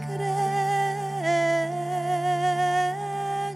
Eva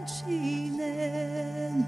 crescinen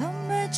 Amme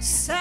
So